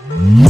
Mm-hmm.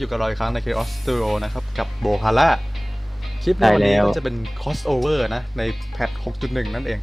อยู่กับเราอีกครั้งใน Chaos Studio นะครับ กับโบฮาร่าคลิปในวันนี้ได้แล้วก็จะเป็น crossover นะ ในแพท 6.1 นั่นเอง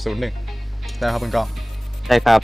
6.01 นะครับคุณกอง ใช่ครับ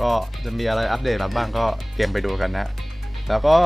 ก็จะมีอะไรอัปเดตมาบ้างก็เกมไปดูกันนะ แล้วก็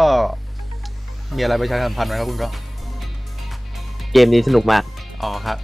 มีอะไรประชาสัมพันธ์ไหมครับคุณกอง เกมนี้สนุกมาก อ๋อครับ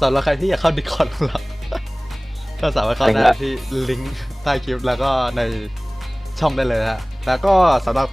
สำหรับใครที่อยากเข้า Discord ของเรา ก็สามารถเข้าได้ที่ลิงก์ใต้คลิปแล้วก็ในช่องได้เลยนะฮะ แล้วก็สำหรับ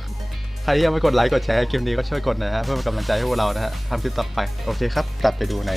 ใครที่ยังไม่กดไลค์กดแชร์คลิปนี้ก็ช่วยกดหนะฮะเพื่อเป็นกำลังใจให้พวกเรานะฮะทำคลิปต่อไปโอเคครับกลับไปดูใน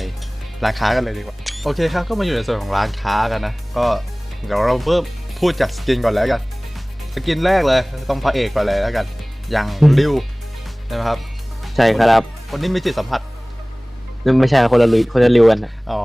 ร้านค้ากันเลยดีกว่าโอเคครับก็มาอยู่ในส่วนของร้านค้ากันนะก็เดี๋ยวเราเพิ่มพูดจากสกินก่อนแล้วกันสกินแรกเลยต้องพระเอกก่อนเลยแล้วกัน อย่างริวใช่ไหมครับ ใช่ครับคนนี้มีจิตสัมผัสนั่นไม่ใช่คนละลุยคนละริวกันนะอ๋อ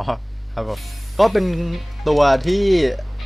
ครับผมก็เป็นตัวที่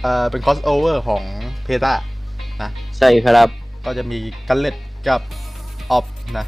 เอ่อเป็น crossover ของเพตานะใช่ครับ ก็จะมีกันเล็ดกับออฟ นะ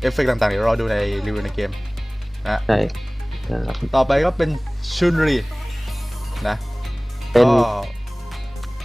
เอฟเฟกต์ต่างๆเดี๋ยวรอดูในรีวิวในเกมนะใช่ครับต่อไปก็เป็นชุนรีนะเป็นก็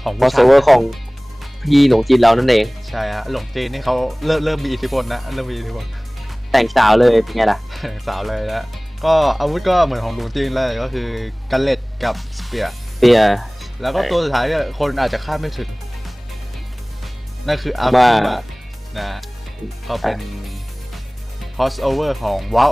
ของคอผู้สชายเวอร์ของพี่หลงจีนเรานั่นเอง ใช่ฮะหลงจีนนี่เขาเริ่มเริ่มมีอิทธิพลนะเริ่มมีอิทธิพลแต่งสาวเลยเป็นไงล่ะสาวเลยนะก็อาวุธก็เหมือนของหลงจีนเลยก็คือกันเล็ดกับสเปียร์เปียร์แล้วก็ใช่ตัวสุดท้ายเนี่ยคนอาจจะคาดไม่ถึงนั่นคืออาว่าคุมะนะ ก็เป็น crossover ของว้าว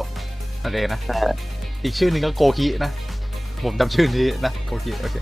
นั่นเองนะใช่อีกชื่อหนึงก็โกคินะ ผมจำชื่อนี้นะ โกคิโอเค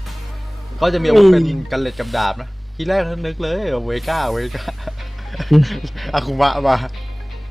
ก็จะมีอาวุธเป็นกันเล็ดกับดาบนะ ทีแรกนึกเลยเวก้าเวก้าอาคุมะมา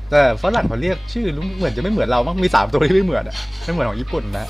แต่ฝรั่งเขาเรียกชื่อรู้เหมือนจะไม่เหมือนเรามั้งมีสามตัวที่ไม่เหมือนอะไม่เหมือนของญี่ปุ่นนะ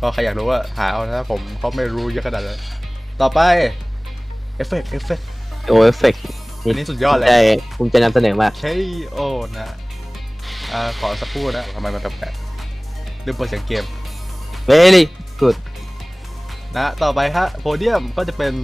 ก็ใครอยากรู้ว่าหาเอานะผมเขาไม่รู้เยอะขนาดนั้นต่อไปเอฟเฟกต์เอฟเฟกต์โอเอฟเฟกต์ อันนี้สุดยอดเลยใช่ภูมิใจนำเสนอมาก KO นะอ่าขอสักครู่นะทำไมมันแปลกๆลืมเปิดเสียงเกม very good นะต่อไปฮะโพเดียมก็จะเป็น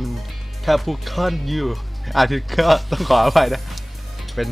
c a p u c o n U อ่านผิดก็ต้องขออภัยนะ เป็น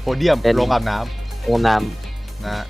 โพเดียมเป็นโรงอาบน้โองน้ำนะ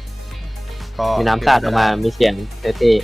ก็ำมีน้ำสาดออกมา มีเสียงเตะ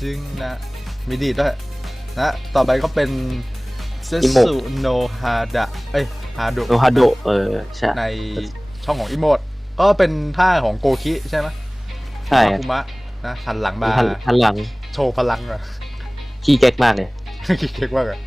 ซึ่งนะ มีดีดด้วยนะ ต่อไปก็เป็น เซอิโมะสุโนฮาดะเอ้ยฮาดุโนฮาโดเออใช่ในช่องของอิโมดก็เป็นท่าของโกคิใช่ไหมใช่อาคุมะนะหันหลังมาทันทันหลัง โชว์พลังอะขี้แก๊กมากเลยคิดเค้กมากอะ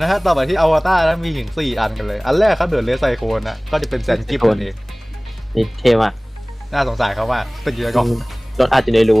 นะฮะต่อไปที่อวตารนะมีถึงสี่อันกันเลย อันแรกเขาเดินเลสไซโคนนะก็จะเป็นแซนกิฟไซโคนนั่นเองนี่เท่มากน่าสงสารเขามากเป็นกีฬากอล์ฟรถอาจจะได้รู้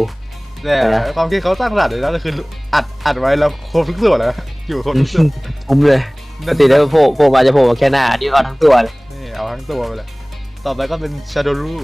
แต่อะไรนะความคิดเขาสร้างสรรค์เลยนะก็คืออัดอัดไว้แล้วครบทุกส่วนเลยอยู่ครบทุกส่วนคุ้มเลยปกติแล้วโผล่โผล่มาจะโผล่มาแค่หน้าอันนี่เอาทั้งตัวเลยนี่เอาทั้งตัวไปเลยต่อไปก็เป็นชาโดรู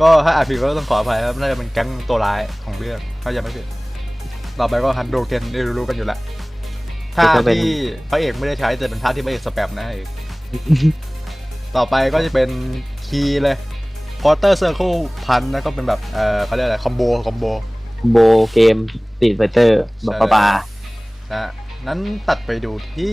ก็ถ้าอ่านผิดก็ต้องขออภัยครับน่าจะเป็นแก๊งตัวร้ายของเรื่องถ้ายังไม่ผิดต่อไปก็ฮันโดเกนได้รู้ๆกันอยู่แล้วท่าที่พระเอกไม่ได้ใช้แต่เป็นท่าที่พระเอกสแปมนะเอกต่อไปก็จะเป็นคีย์เลย quarter circle พันนะก็เป็นแบบเออเขาเรียกอะไรคอมโบคอมโบโบเกมตีดไฟเตอร์แบบปลาปลานะนั้นตัดไปดูที่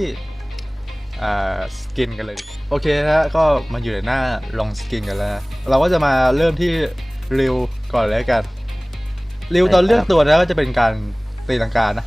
อ่าสกินกันเลย โอเคนะฮะก็มาอยู่ในหน้าลองสกินกันแล้วนะเราก็จะมาเริ่มที่ริวก่อนเลยกันริวตอนเลือกตัวนะก็จะเป็นการตีลังกานะ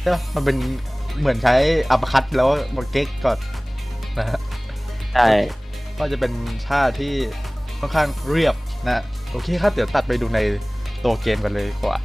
ใช่ปะมันเป็นเหมือนใช้อัปคัตแล้วมาเก๊กก่อนนะฮะใช่ก็จะเป็นท่าที่ ค่อนข้างเรียบนะโอเคครับเดี๋ยวตัดไปดูในตัวเกมกันเลยดีกว่า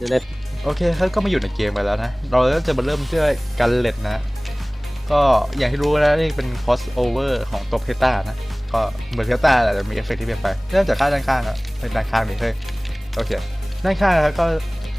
จะได้โอเคครับก็มาอยู่ในเกมไปแล้วนะ เราก็จะมาเริ่มด้วยกันเล็ดนะ ก็อย่างที่รู้นะนี่เป็น crossover ของตัวเพตานะ ก็เหมือนเพตาแหละแต่มีเอฟเฟกต์ที่เปลี่ยนไปเริ่มจากข้างด้านข้างอะเป็นด้านข้างนี่เฮ้ยโอเคด้านข้างครับก็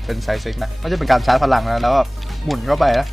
เป็นไซซิกนะก็จะเป็นการชาร์จพลังนะแล้วก็หมุนเข้าไปนะ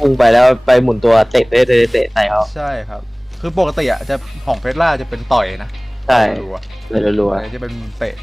พุ่งไปแล้วไปหมุนตัวเตะเตะเตะเตะใส่เขาใช่ครับ คือปกติอะจะของเพชรล่าจะเป็นต่อยนะ ใช่ รัวเลยรัวอันนี้จะเป็นเตะ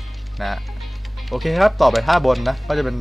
นะ โอเคครับ ต่อไปท่าบนนะ ก็จะเป็น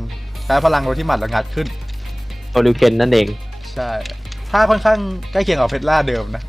ใช้พลังโดยที่หมัดระงัดขึ้นๆโอลิวเคนนั่นเอง ใช่ท่าค่อนข้างใกล้เคียงกับเพชรล่าเดิมนะ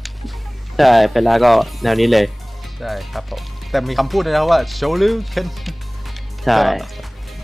ใช่เป็นแล้วก็แนวนี้เลย ใช่ครับผม แต่มีคำพูดด้วยนะว่าโชลิวเคนใช่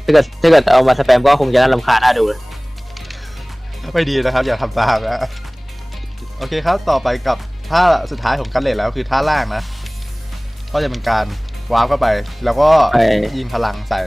ถ้าเกิดถ้าเกิดเอามาสแปมก็คงจะน่ารำคาญน่าดูเลยไม่ดีนะครับ อย่าทำตามนะ โอเคครับ ต่อไปกับท่าสุดท้ายของกันเลตแล้วคือท่าล่างนะ ก็จะเป็นการวาร์ปเข้าไป แล้วก็ยิงพลังใส่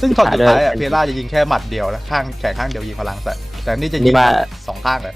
ซึ่งตอนสุดท้ายอะเพล่าจะยิงแค่หมัดเดียวนะข้างแขนข้างเดียวยิงพลังใส่ แต่นี่จะยิงสองข้างเลย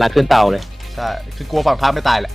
ลากขึ้นเตาเลย ใช่ คือกลัวฝั่งข้ามไม่ตายแหละ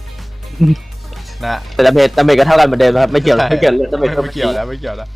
นะ แต่ดาเมจดาเมจก็เท่ากันเหมือนเดิมนะครับไม่เกี่ยวไม่เกี่ยวเรื่องดาเมไม่จไม่เกี่ยวแล้วไม่เกี่ยวแล้ว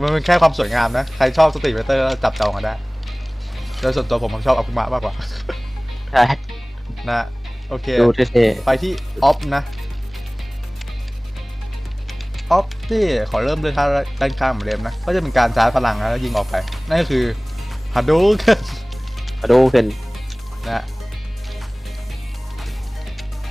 มันเป็นแค่ความสวยงามนะ ใครชอบสตรีทเวเตอร์จับจองกันได้โดยส่วนตัวผมผมชอบอากุมะมากกว่า ใช่นะ โอเค ดูเท่ไปที่ออฟนะ ที่ขอเริ่มด้วยท่าด้านข้างเหมือนเดิมนะ ก็จะเป็นการชาร์จพลังนะแล้วยิงออกไป นั่นก็คือฮัดดูกๆมาดูเคนนะฮะ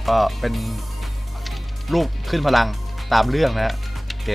ก็เป็นลูกขึ้นพลังตามเรื่องนะฮะโอเค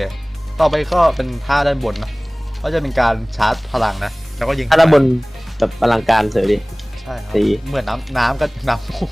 ต่อไปก็เป็นท่าด้านบนนะก็จะเป็นการชาร์จพลังนะแล้วก็ยิงถ้าด้านบนแบบอลังการเสือดิใช่ครับสีเหมือนน้ำน้ำก็น้ำพุ่ง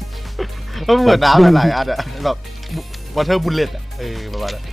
มันเหมือนน้ำหลายๆอันอะแบบวอเทอร์บุลเลตอะเออประมาณนั้น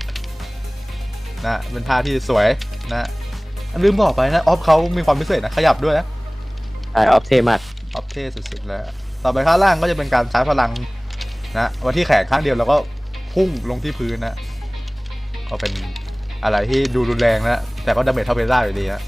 นะเป็นท่าที่สวยนะอันลืมบอกไปนะออฟเขามีความพิเศษนะขยับด้วยนะใช่ออฟเทมากออฟเท่สุดๆเลยอะต่อไปข้างล่างก็จะเป็นการชาร์จพลังนะวันที่แขนข้างเดียวแล้วก็พุ่งลงที่พื้นนะก็เป็นอะไรที่ดูรุนแรงนะแต่ก็ดาเมจเท่าเบลล่าอยู่ดีนะ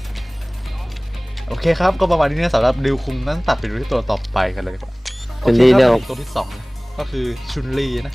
โอเคครับก็ประมาณนี้นะสำหรับดิวคุงนั้นตัดไปดูที่ตัวต่อไปกันเลยดีกว่าเป็นที่เรียกโอคครับตัวที่สองนะก็คือชุนลีนะ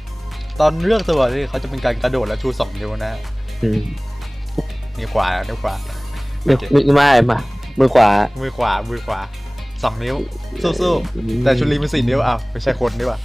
ตอนเลือกตัวนี่เขาจะเป็นการกระโดดและชูสองนิ้วนะอืม นิ้วขวานิ้วขวาไม่ไม่ไม่มามือขวา มือขวา มือขวาสองนิ้ว สู้ๆแต่ชุนลีมีสี่นิ้วอ้าวไม่ใช่คนนี่หว่า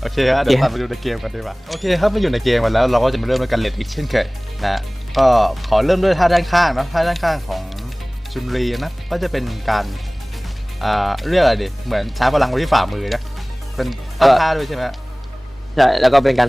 โอเคฮะเดี๋ยวเกมตัดไปดูในเกมกันดีกว่าโอเคครับมาอยู่ในเกมกันแล้ว เราก็จะมาเริ่มด้วยกันเลดอีกเช่นเคยนะฮะก็ขอเริ่มด้วยท่าด้านข้างเนอะท่าด้านข้างของชุนลีนะก็จะเป็นการอ่าเรียกอะไรดิเหมือนใช้พลังไว้ที่ฝ่ามือนะเป็นตั้งท่าด้วยใช่ไหมฮะใช่แล้วก็เป็นการ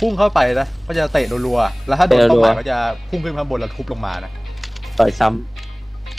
พุ่งเข้าไปนะก็จะเตะรัวๆแล้วถ้าโดนเตะรัเป้าวหมายๆก็จะพุ่งขึ้นข้างบนแล้วทุบลงมานะต่อยซ้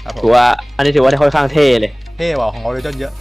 ครับผำมถือว่าอันนี้ถือว่าได้ค่อนข้างเท่เลยเท่กว่าของออริจินเยอะ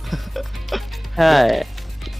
ใช่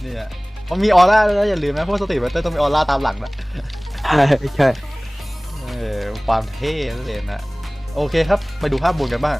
เนี่ยมันมีออร่าด้วยนะอย่าลืมนะพวกสตรีทเวเตอร์ต้องมีออร่าตามหลังนะใช่ใช่ เออความเท่นั่นเองนะโอเคครับไปดูภาพบนกันบ้าง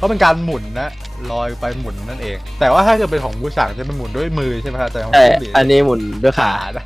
ก็เป็นการหมุนนะลอยไปหมุนนั่นเอง แต่ว่าถ้าเกิดเป็นของบูฉางจะเป็นหมุนด้วยมือใช่ไหมครับแต่ของใช่ชุนลีอันนี้หมุนด้วยขาขานะ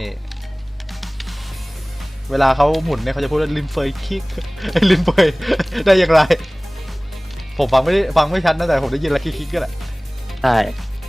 นี่เวลาเขาหมุนเนี่ยเขาจะพูดว่าลิมเฟยคิกลิมเฟยได้อย่างไร ผมฟังไม่ได้ฟังไม่ชัดนะแต่ผมได้ยินแล้วคิกๆก็แหละใช่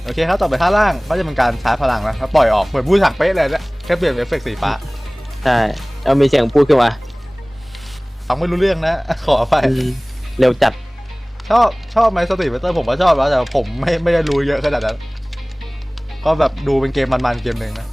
โอเคครับต่อไปท่าล่างก็จะเป็นการชาร์จพลังนะครับปล่อยออกเหมือนบูฉางเป๊ะเลยนะแค่เปลี่ยนเป็นเอฟเฟกต์สีฟ้าใช่แล้วมีเสียงพูดขึ้นมาฟังไม่รู้เรื่องนะ ขออภัยอืมเร็วจัด ชอบชอบไหมสตรีทเวเตอร์ผมก็ชอบแล้วแต่ผมไม่ไม่ได้รู้เยอะขนาดนั้นก็แบบดูเป็นเกมมันๆเกมหนึ่งนะ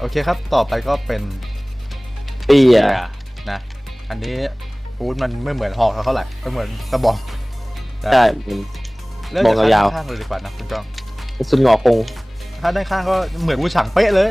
โอเคครับ ต่อไปก็เป็นปีอะนะ อันนี้ฟูดมันไม่เหมือนหอกเท่าไหร่ไม่เหมือนกระบอกใช่เหมือนเริ่มบจาอกกยาวๆ ข้างๆเลยดีกว่านะคุณกองสุดหงอคง ถ้าด้านข้างก็เหมือนวูฉางเป๊ะเลย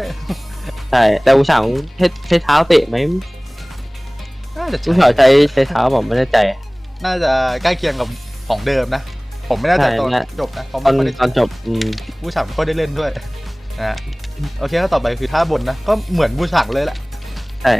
ใช่ แต่อุฉางใช้ใช้เท้าเตะไหมน่าจะอุใช่ฉางใช้ใช้เท้าผมไม่แน่ใจ น่าจะใกล้เคียงกับของเดิมนะ ผมไม่แน่ใจใช่ตอนน่าจบนะเพราะตอนไม่ได้ตอนจบอืมบูฉางไม่ค่อยได้เล่นด้วยนะฮะ โอเคก็ต่อไปคือท่าบนนะ ก็เหมือนบูฉางเลยแหละใช่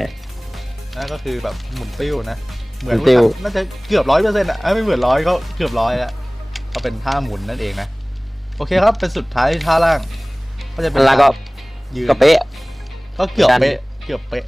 นะก็คือแบบหมุนติ้วนะ เหมือนหมุนติ้วบูฉางน่าจะเกือบร้อยเปอร์เซ็นต์อะเอ้ยไม่เหมือนร้อยก็เกือบร้อยอะก็เป็นท่าหมุนนั่นเองนะ โอเคครับ เป็นสุดท้ายท่าล่าง ก็จะเป็นแล้วก็ยืนกระเป๊ะ ก็เกือบดันเป๊ะ เกือบเป๊ะ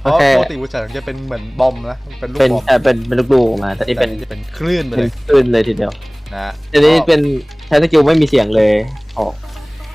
เพโอราะเค ปกติบูฉางจะเป็นเหมือนบอมนะ เป็นลูกเป็นบอมเออเป็นเป็นลูกๆออกมา แต่นี่เป็นจะเป็นคลื่นไปเป็เลนยคลื่นเลยทีเดียวนะฮะอันนี้เป็นใช้สกิลไม่มีเสียงเลยออก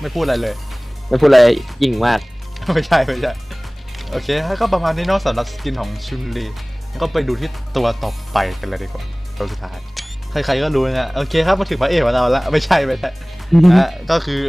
ไม่พูดอะไรเลย ไม่พูดอะไรยิ่งมาก ไม่ใช่ไม่ใช่ โอเคก็ประมาณนี้เนอกสำหรับสกินของชุนลีก็ไปดูที่ตัวต่อไปกันเลยดีกว่าตัวสุดท้าย ใครๆก็รู้นะโอเคครับมาถึงพระเอกของเราละไม่ใช่ไม่ใช่นะฮะก็คือ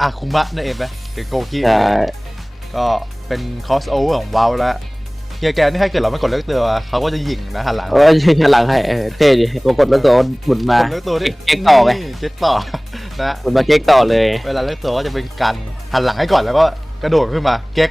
อาคุมะนั่นเองนะหรือโกกิใช่ก็เป็นคอสโอเวอร์ของวาวแล้วเฮียแกนี่ให้เกิดเราไม่กดเลือกตัวเขาก็จะยิงนะหันหลังเออยิงหันหลังให้เออเท่ดิตัวกดแล้วตัวหมุนมา กดเลือกตัวนี่เก๊กต่อไงนี่เก๊กต่อ นะหมุนมาเก๊กต่อเลย เวลาเลือกตัวก็จะเป็นการหันหลังให้ก่อนแล้วก็กระโดดขึ้นมาเก๊ก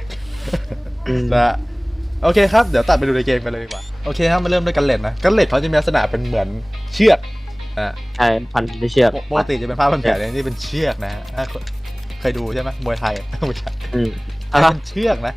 อืมนะฮะโอเคครับ เดี๋ยวตัดไปดูในเกมกันเลยดีกว่า โอเคครับ มาเริ่มด้วยกันเล็ดนะ กันเล็ดเขาจะมีลักษณะเป็นเหมือนเชือกอ่าใช่พันด้วยเชือกปกติจะเป็นผ้าพันแผลเนี่ยนี่เป็นเชือกนะฮะถ้าเคยดูใช่ไหมมวยไทยไม่ใช่อืมอัอะนนี้เป็นเชือกนะ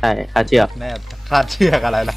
ใช่คาเชือกแน่คาดเชือกอะไรนะ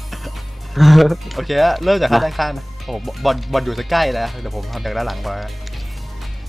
โอเคฮะเริ่มจากข้างด้านข้างนะโอ้โหบอลบอลอยู่จะใกล้แล้วเดี๋ยวผมทำจากด้านหลังมา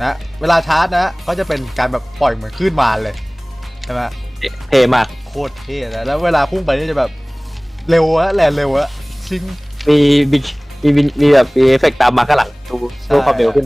นะเวลาชาร์จนะก็จะเป็นการแบบปล่อยเหมือนคลื่นมารเลยใช่ไหมเท่มากโคตรเท่นะแล้วเวลาพุ่งไปนี่จะแบบเร็วอะแลนเร็วอะชิงมีมีมีมีมีแบบมีเอฟเฟกต์ตามมาข้างหลังดูใช่ดูความเร็วขึ้น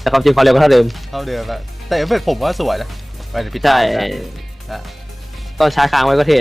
แต่ความจริงความเร็วก็เท่าเดิมเท่าเดิมอะแต่เอฟเฟกต์ผมว่าสวยนะไปเดี๋ยวปิดใช่ตานะตอนชาร์จค้างไว้ก็เท่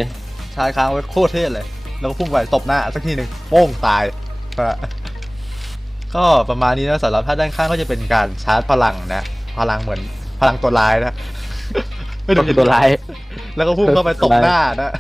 ชายค้างไว้โคตรเท่เลย แล้วก็พุ่งไปตบหน้าสักทีหนึ่งโป้งตายนะ ก็ประมาณนี้นะสำหรับท่าด้านข้างก็จะเป็นการชาร์จพลังนะ พลังเหมือนพลังตัวร้ายนะไม่ก็ได้คือตัวร้ายแล้วก็พุ่งเข้าไปตบหน้านะ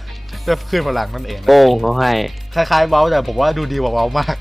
เพื่อขึ้นพลังนั่นเองนะโป้งเขาให้ คล้ายๆเว้าแต่ผมว่าดูดีกว่าเว้ามาก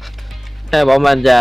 ใช่เพราะมันจะ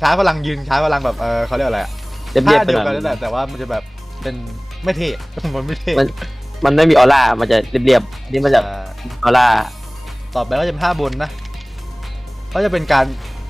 ชาร์จพลังยืนชาร์จพลังแบบเออเขาเรียกอะไรอะเรียบๆท่าไปเดีหยวน่กันอยนั่นแหละแต่ว่ามันจะแบบเป็นไม่เท่มันไม่เท่มันมันไม่มีออร่า มันจะเรียบๆอันนี่มันจะอ่าออร่า ต่อไปก็จะเป็นท่าบนนะ ก็จะเป็นการ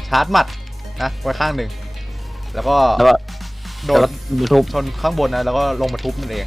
ชาร์จหมัด นะไว้ข้างหนึ่งแล้วก็แล้วก็โดแล้วนก็ยูทูบชนข้างบนนะแล้วก็ลงมาทุบนั่นเอง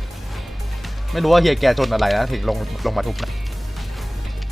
ไม่รู้ว่าเฮียแกชนอะไรนะถึงลงลงมาทุบนะ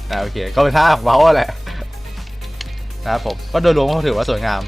อ่าโอเค ก็เป็นท่าของเว้าแหละนะครับผมก็โดยรวมก็ถือว่าสวยงาม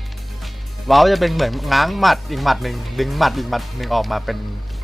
เว้าจะเป็นเหมือนง้างหมัดอีกหมัดหนึ่งดึงหมัดอีกหมัดหนึ่งออกมาเป็น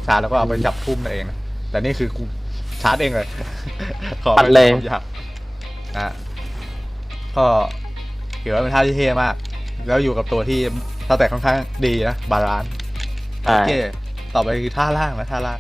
ชาร์จแล้วก็เอาไปจับทุ่มนั่นเองนะแต่นี่คือกูชาร์จเองเลย ขอปัดเลยความหยาบนะก็ถือว่าเป็นท่าที่เท่มาก แล้วอยู่กับตัวที่ท่าแต่ค่อนข้างดีนะบาลานซ์ใช่โอเคต่อไปคือท่าล่างนะท่าล่าง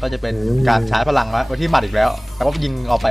ก็จะเป็นอืมการชาร์จพลังไว้ที่หมัดอีกแล้วแล้วก็ยิงออกไป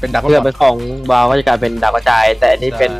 เป็นดักเพื่อเป็นของบาวก็จะกลายเป็นดาวกระจาย แต่อันนี่เป็น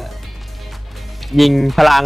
ยิงพลัง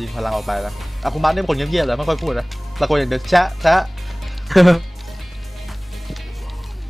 ยิงพลังออกไปแล้วอาคุมะเนี่ยเป็นคนเงียบๆแล้วไม่ค่อยพูดนะตะโกนอย่างเดียวแชะแชะ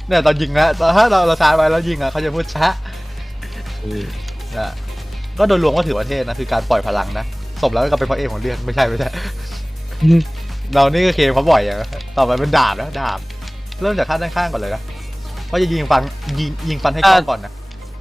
เนี่ยตอนยิงนะตอนถ้าเราเราชาร์จไว้แล้วยิงอะเขาจะพูดแชะนะ ก็โดยรวมก็ถือว่าเท่นะคือการปล่อยพลังนะสมแล้วก็เป็นพระเอกของเรื่องไม่ใช่ไม่ใช่เรานี่ก็เคมเขาบ่อยอย่างต่อไปเป็นดาบแล้วดาบ เริ่มจากข้างด้านข้างก่อนเลยนะเพราะจะยิงฟันยิงยิงฟันให้กล้องก่อนนะ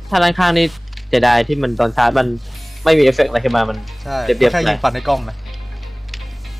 ถ้าด้านข้างนี่เสียดายที่มันตอนชาร์จมันไม่มีเอฟเฟกต์อะไรขึ้นมามันใช่เรียบๆแค่ไปยิงฟันให้กล้องนะ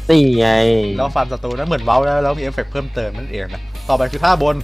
นี่ไงแล้วฟันศัตรูนะเหมือนเว้าแล้วแล้วมีเอฟเฟกต์เพิ่มเติมนั่นเองนะต่อไปคือท่าบน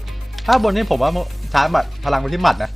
ท่าบนนี่ผมว่าชาร์จหมัดพลังไปที่หมัดนะ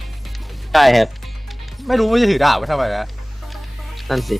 ใช่ครับไม่รู้ว่าจะถือดาบไว้ทำไมนะ นั่นสิ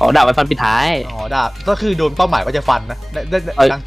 อ๋อดาบไว้ฟันปิดท้าย อ๋อดาบก็คือโดนเป้าหมายก็จะฟันนะได้ได้ได้เอ้ยดัง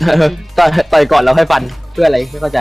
ต่อยต่อยก่อนแล้วค่อยฟันเพื่ออะไรไม่เข้าใจ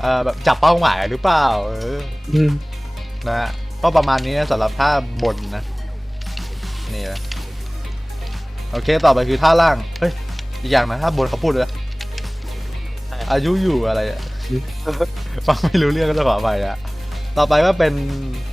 เอ่อแบบจับเป้าหมายหรือเปล่าเอออืมนะฮะก็ประมาณนี้นะสำหรับท่าบนนะนี่นะโอเคต่อไปคือท่าล่างเฮ้ยอีกอย่างนะท่าบนเขาพูดเลยนะอายุอยู่อะไรอะฟังไม่รู้เรื่องก็ต้องขอไปอะต่อไปก็เป็น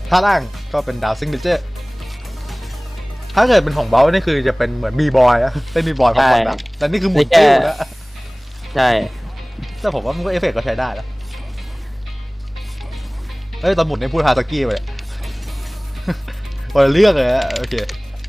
ท่าล่างก็เป็นดาวซิงเกิลเจอร์ ถ้าเกิดเป็นของเบลนี่คือจะเป็นเหมือนบีบอยอะเต้นบีบอยพอๆนะแต่นี่คือหมุนติ้วนะใช่ แต่ผมว่ามันก็เอฟเฟกต์ก็ใช้ได้แล้วเฮ้ยตอนหมุนนี่พูดฮาสกี้ไปเลยคนละเรื่องเลยอะโอเค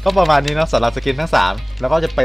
ก็ประมาณนี้เนอะสำหรับสกินทั้ง 3 แล้วก็จะไป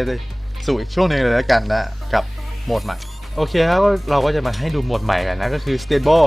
สู่อีกช่วงหนึงเลยแล้วกันนะกับโหมดใหม่ โอเคครับก็เราก็จะมาให้ดูโหมดใหม่กันนะก็คือ Stable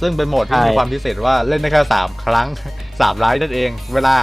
ซึ่งเป็นโหมดที่ใช่มีความพิเศษว่าเล่นได้แค่3ครั้ง 3ไลฟ์นั่นเอง เวลา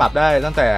ปรับได้ตั้งแต่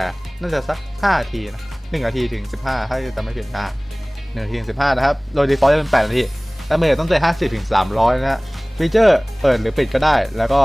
น่าจะสัก5นาทีนะ1นาทีถึง 15 ถ้าจะไม่ผิดนะ1นาทีถึง 15 นะครับ โดย default จะเป็น 8 นาทีแต่เมทตั้งแต่50 ถึง 300 นะฮะฟีเจอร์เปิดหรือปิดก็ได้ แล้วก็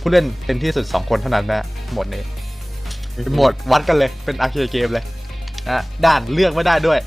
ผู้เล่นเต็มที่สุด 2 คนเท่านั้นนะโหมดนี้เป็นโหมดวัดกันเลยเป็นอาร์เคเกมเลยนะด่านเลือกไม่ได้ด้วย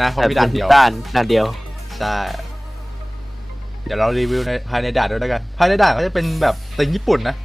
นะเพราะมีด่านเดียวด้านด้านเดียวใช่เดี๋ยวเรารีวิวในภายในด่านด้วยแล้วกัน ภายในด่านก็จะเป็นแบบตีมญี่ปุ่นนะ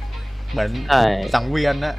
เหมือนใช่สังเวียนนะ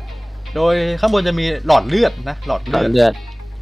โดยข้างบนจะมีหลอดเลือดนะหลอดหลเลืออดดเลือด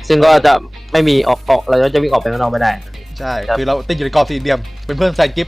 ซึ่งก็จะไม่มีออกออกเราก็จะวิ่งออกไปข้างนอกไม่ได้ ใช่ครับคือเราติดอยู่ในกรอบสี่เหลี่ยมเป็นเพื่อนไซกิฟ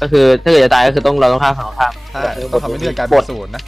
ก็คือถ้าเกิดจะตายก็คือต้องเราต้องข้ามฝั่งตรงข้ามใช่ต้องทำให้เลือดกลายบเป็นดศูนย์นะ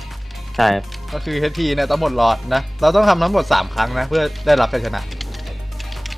ใช่ก็คือ HP เนี่ยต้องหมดหลอดนะ เราต้องทำทั้งหมด3ครั้งนะ เพื่อได้รับชัยชนะ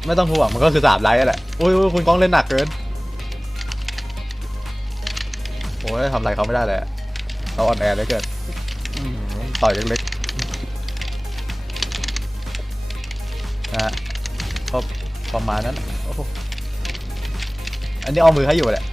ไม่ต้องห่วงมันก็คือ3ไลท์แหละโอ้ยโอ้ยคุณก้องเล่นหนักเกินโอ้ยทำอะไรเขาไม่ได้เลยอะเราอ่อนแอเหลยเกินอืมต่อยเล็กๆ นะฮะก็ประมาณนั้นโอ้โหอันนี้เอามือให้อยู่แหละ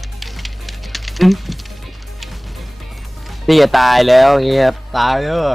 นี่จะตายแล้วอย่างเงี้ยครับตายเด้อ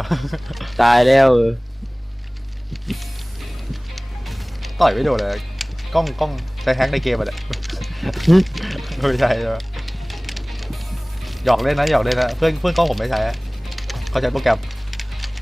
ตายแล้วเออต่อยไม่โดนเลยกล้องกล้องใช้แฮกในเกมอะแหละ ไม่ใช่ใช่ไหมหยอกเล่นนะหยอกเล่นนะเพื่อนเพื่อนกล้องผมไม่ใช้อะเขาใช้โปรแกรม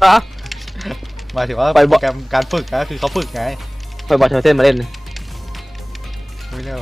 อะหมายถึงว่าไปบโปอก รแกรมการฝึกนะคือเขาฝึกไง ไปบอลเชลเซนมาเล่นไม่เน่า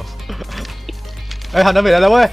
เอ้ยทำน้ำเบ็ดแล้วเว้ย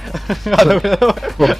ทำน้ำเบ็ดแล้วเว้ย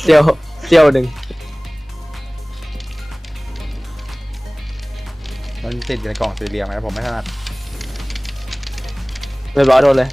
เซียวเซียวหนึ่งมันติดอยู่ในกล่องสี่เหลี่ยมไงผมไม่ถนัดเรียบร้อยโดนเลย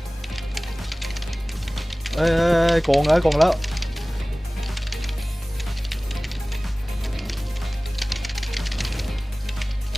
เอ้ยเอ้ยเอ้ยโกงแล้วโกงแล้ว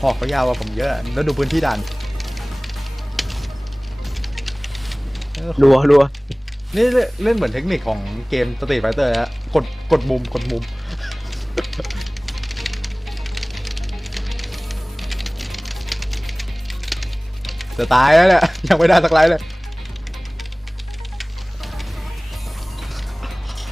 หอกเขายาวกว่าผมเยอะแล้วดูพื้นที่ด่าน รัวรัวนี่เล่นเล่นเหมือนเทคนิคของเกมสตรีทไฟเตอร์ฮะกดกดมุมกดมุม จะตายแล้วเนี่ยยังไม่ได้สักไลท์เลย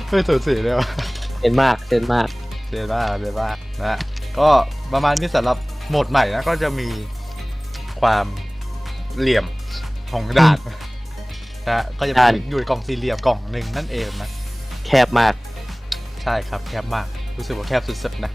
ไม่สูสีเลยวะเห็นมากเห็นมากเสียบ้ากเสียบ้ากนะฮะก็ประมาณนี้สำหรับโหมดใหม่นะก็จะมีความเหลี่ยมของด่าน นะฮะก็จะด่านอยู่ในกล่องสี่เหลี่ยมกล่องหนึ่งนั่นเองนะแคบมาก ใช่ครับแคบมากรู้สึกว่าแคบสุดๆนะ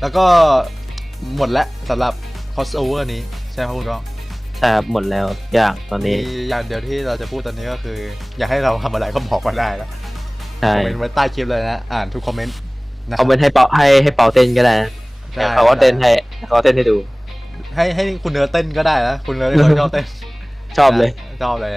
แล้วก็หมดแล้วสำหรับ crossover นี้ ใช่ไหมครับคุณก้องใช่ครับหมดแล้วทุกอย่างตอนมีนี้อย่างเดียวที่เราจะพูดตอนนี้ก็คือ อยากให้เราทำอะไรก็บอกมาได้แล้วคใช่อมเมนต์ไว้ใต้คลิปเลยนะ อ่านทุกคอมเมนต์นะคเอารับเป็นให้เปาให้ให้เปาเต้นก็ได้นะใช่เขาก็เต้นให้เขาก็เต้นให้ดู ให้ให้คุณเนื้อเต้นก็ได้นะคุณเนื้อเป็นคนชอบเต้น ชอบเลยชอบเลย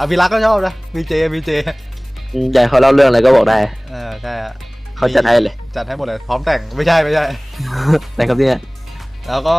อภิรักษ์ก็ชอบนะ มีเจ มีเจอืมอยากให้เขาเล่าเรื่องอะไรก็บอกได้ เออใช่ฮะเขาจัดให้เลย จัดให้หมดเลย พร้อมแต่ง ไม่ใช่ไม่ใช่นะครับเนี่ย แล้วก็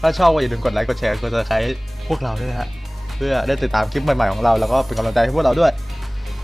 ถ้าชอบก็อย่าลืมกดไลค์ กดแชร์ กดซับสไครต์พวกเราด้วยนะฮะ เพื่อได้ติดตามคลิปใหม่ๆของเรา แล้วก็เป็นกำลังใจให้พวกเราด้วย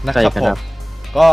นะครับผมก็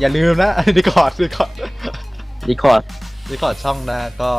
อย่าลืมนะ ดีคอร์ดดีคอร์ด ดีคอร์ด ดีคอร์ดช่องนะ ก็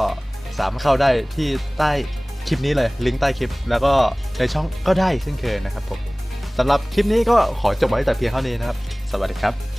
สามารถเข้าได้ที่ใต้ คลิปนี้เลยลิงก์ใต้คลิป แล้วก็ในช่องก็ได้เช่นเคยนะครับผมสำหรับคลิปนี้ก็ขอจบไว้แต่เพียงเท่านี้นะครับ สวัสดีครับ